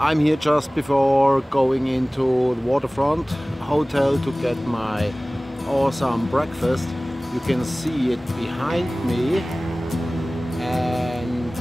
I'm here just before going into the waterfront hotel to get my awesome breakfast. You can see it behind me and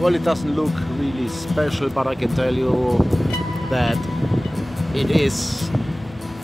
well it doesn't look really special but I can tell you that it is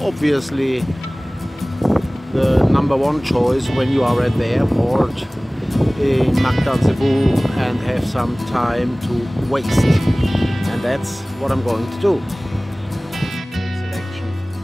obviously the number one choice when you are at the airport in Mactan Cebu and have some time to waste that's what I'm going to do.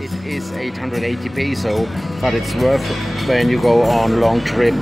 It is 880 peso, but it's worth it when you go on long trip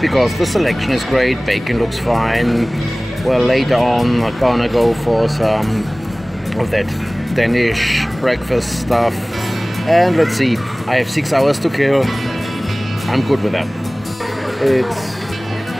because the selection is great, bacon looks fine. Well, later on I'm gonna go for some of that Danish breakfast stuff. And let's see, I have six hours to kill. I'm good with that. It's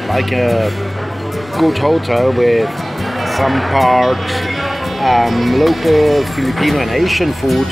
like a good hotel with some part um, local Filipino and Asian food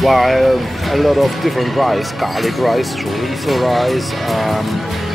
while a lot of different rice, garlic rice, chorizo rice, um,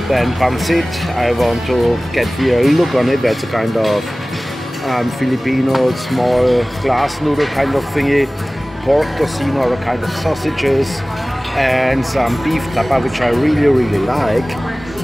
then pancit. I want to get a look on it. That's a kind of um, Filipino small glass noodle kind of thingy. Pork tocino or a kind of sausages and some beef tapa which I really really like.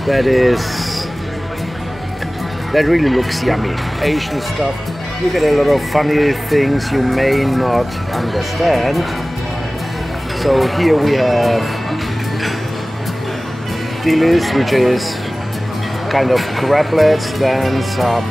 That is that really looks yummy. Asian stuff. You get a lot of funny things you may not understand. So here we have dilis, which is kind of crablets, then some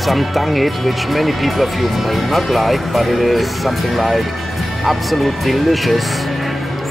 some tangit, which many people of you may not like, but it is something like absolute delicious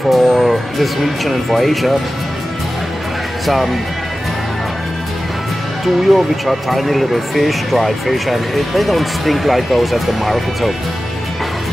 for this region and for Asia. Some tuyo, which are tiny little fish, dried fish, and it, they don't stink like those at the market, so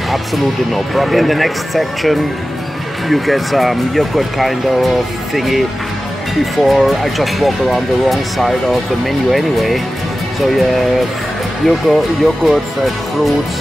absolutely no problem. In the next section, you get some yogurt kind of thingy before I just walk around the wrong side of the menu anyway. So you have yogurt, yogurt fresh fruits,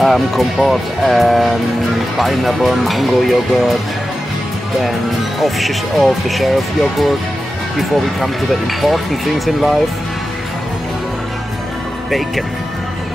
um, compote, and pineapple, mango yogurt, then off, off the shelf yogurt, before we come to the important things in life. Bacon.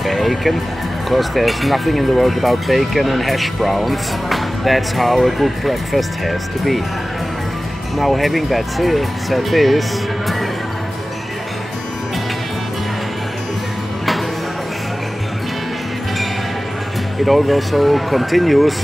Bacon, because there's nothing in the world without bacon and hash browns. That's how a good breakfast has to be. Now having that said this, it also continues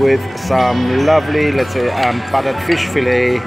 with some lovely, let's say, um, buttered fish fillet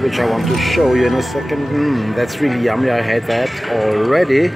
which I want to show you in a second. Mm, that's really yummy. I had that already.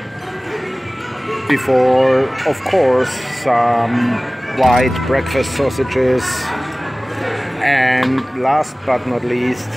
Before, of course, some white breakfast sausages. And last but not least,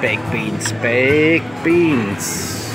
baked beans. Baked beans.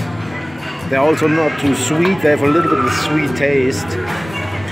They're also not too sweet. They have a little bit of a sweet taste.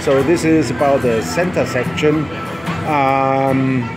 So this is about the center section. Um,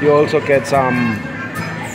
you also get some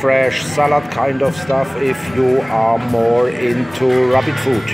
fresh salad kind of stuff if you are more into rabbit food.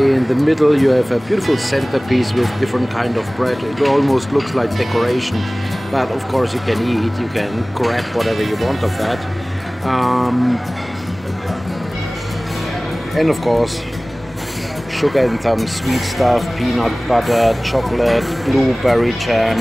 In the middle you have a beautiful centerpiece with different kind of bread. It almost looks like decoration, but of course you can eat, you can grab whatever you want of that. Um, and of course sugar and some sweet stuff, peanut butter, chocolate, blueberry jam,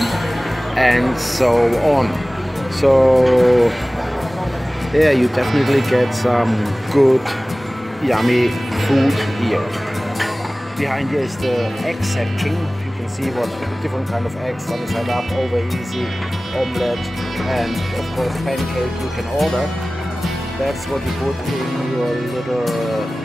and so on. So yeah, you definitely get some good, yummy food here. Behind here is the egg section. You can see what different kind of eggs on the side up, over easy, omelette, and of course pancake you can order. That's what you put in your little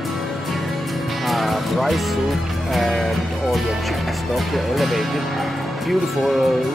uh, rice soup and all your chicken stock, your elevated beautiful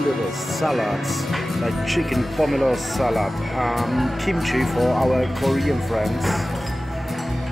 little salads like chicken pomelo salad, um, kimchi for our Korean friends,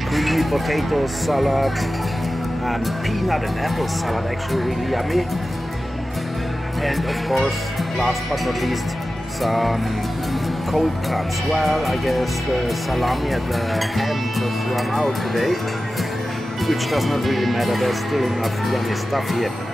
creamy potato salad, and peanut and apple salad actually really yummy. And of course, last but not least, some cold cuts. Well, I guess the salami and the ham just run out today, which does not really matter. There's still enough yummy stuff here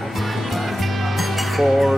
for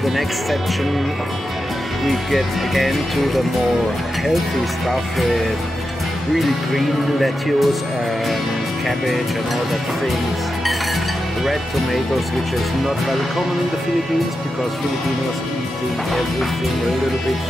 the next section we get again to the more healthy stuff with really green lettuce and cabbage and all that things. Red tomatoes, which is not very common in the Philippines because Filipinos eating everything a little bit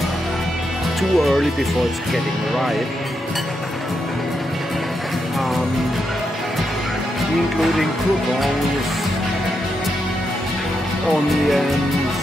too early before it's getting ripe. Um, including croutons, onions,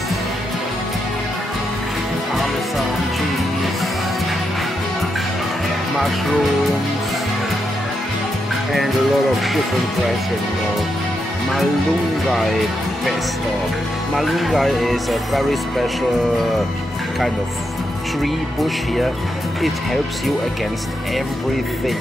parmesan cheese, mushrooms, and a lot of different dressing. You know, malunggay pesto. Malunggay is a very special kind of tree bush here. It helps you against everything.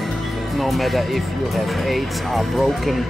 No matter if you have AIDS, are broken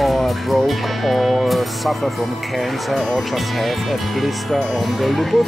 or broke or suffer from cancer or just have a blister on the lubut.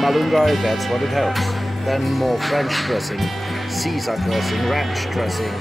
Malunggay, that's what it helps. Then more French dressing, Caesar dressing, ranch dressing,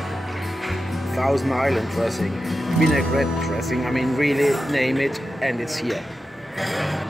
Thousand Island dressing, vinaigrette dressing. I mean, really name it, and it's here.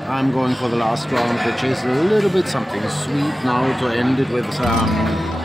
I'm going for the last round, which is a little bit something sweet now to end it with some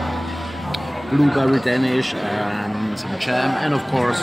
blueberry Danish and some jam, and of course,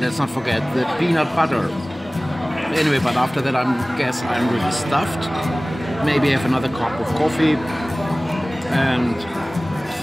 let's not forget the peanut butter. Anyway, but after that, I guess I'm really stuffed. Maybe have another cup of coffee, and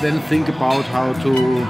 then think about how to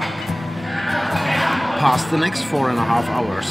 pass the next four and a half hours.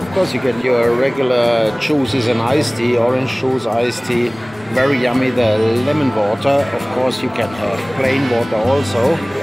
Of course, you get your regular juices and iced tea, orange juice, iced tea, very yummy. The lemon water, of course, you can have plain water also.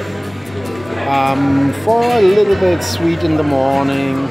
Um, for a little bit sweet in the morning,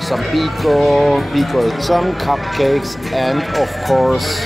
some biko, biko, some cupcakes, and of course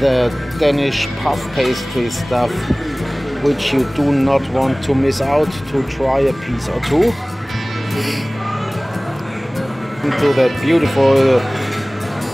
the Danish puff pastry stuff which you do not want to miss out to try a piece or two. Into that beautiful,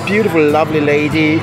beautiful, lovely lady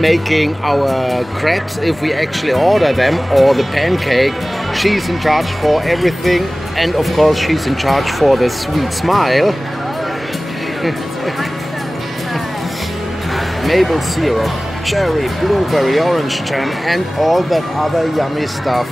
making our crepes if we actually order them or the pancake. She's in charge for everything and of course she's in charge for the sweet smile. Maple syrup cherry, blueberry, orange jam, and all that other yummy stuff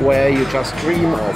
where you just dream of.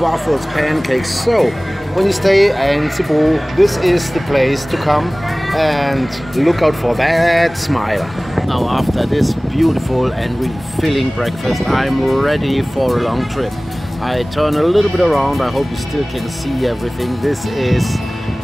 Waffles, pancakes. So, when you stay in Cebu, this is the place to come and look out for that smile. Now, after this beautiful and really filling breakfast, I'm ready for a long trip. I turn a little bit around. I hope you still can see everything. This is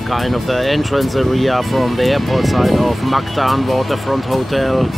kind of the entrance area from the airport side of Mactan Waterfront Hotel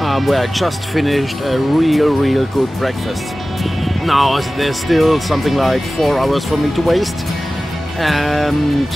um, where I just finished a real real good breakfast. Now there's still something like four hours for me to waste and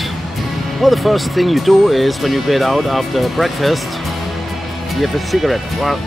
well the first thing you do is when you get out after breakfast you have a cigarette. Well,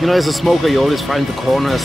you know as a smoker you always find the corners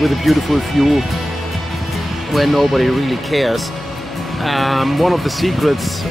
with a beautiful view where nobody really cares um, one of the secrets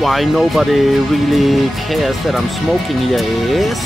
why nobody really cares that I'm smoking here is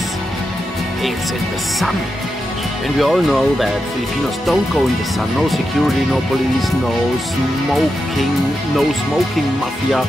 it's in the sun. And we all know that Filipinos don't go in the sun. No security, no police, no smoking, no smoking mafia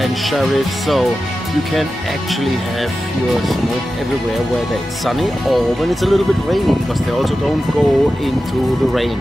and sheriff. So you can actually have your smoke everywhere whether it's sunny or when it's a little bit rainy because they also don't go into the rain.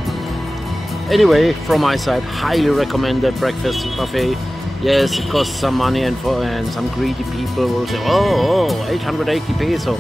Anyway, from my side, highly recommended breakfast and buffet. Yes, it costs some money and for and some greedy people will say, oh, oh 880 peso.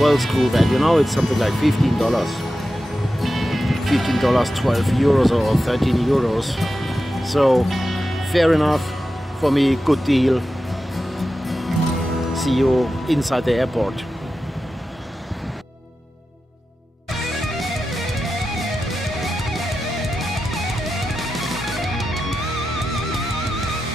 Well, screw that, you know, it's something like $15. $15, 12 euros or 13 euros. So, fair enough for me, good deal. See you inside the airport.